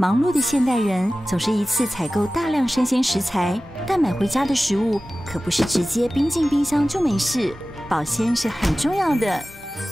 忙碌的现代人总是一次采购大量生鲜食材，但买回家的食物可不是直接冰进冰箱就没事，保鲜是很重要的。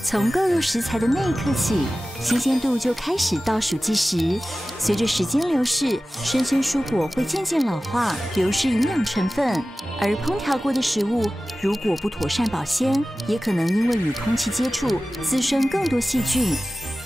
从购入食材的那一刻起，新鲜度就开始倒数计时。随着时间流逝，生鲜蔬果会渐渐老化，流失营养成分；而烹调过的食物如果不妥善保鲜，也可能因为与空气接触滋生更多细菌。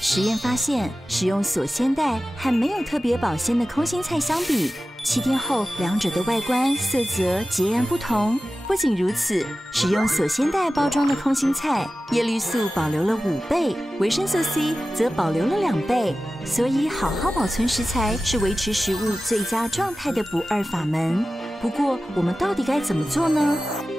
实验发现，使用锁鲜袋和没有特别保鲜的空心菜相比，七天后两者的外观色泽截然不同。不仅如此，使用锁鲜袋包装的空心菜，叶绿素保留了五倍，维生素 C 则保留了两倍。所以，好好保存食材是维持食物最佳状态的不二法门。不过，我们到底该怎么做呢？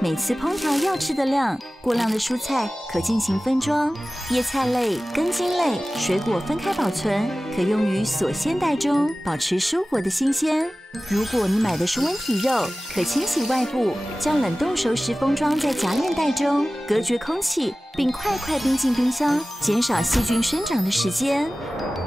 每次烹调要吃的量，过量的蔬菜可进行分装，叶菜类、根茎类、水果分开保存，可用于锁鲜袋中保持蔬果的新鲜。如果你买的是温体肉，可清洗外部，将冷冻熟食封装在夹链袋中，隔绝空气，并快快冰进冰箱，减少细菌生长的时间。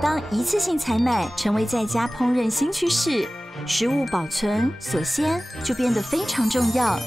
当一次性采买成为在家烹饪新趋势，食物保存锁鲜就变得非常重要。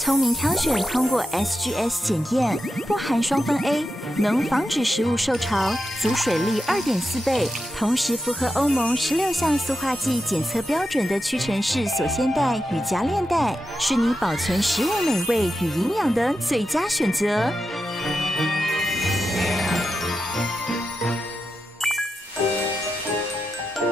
聪明挑选，通过 SGS 检验，不含双酚 A，能防止食物受潮，阻水力二点四倍，同时符合欧盟十六项塑化剂检测标准的屈臣氏锁鲜袋与夹链袋，是你保存食物美味与营养的最佳选择。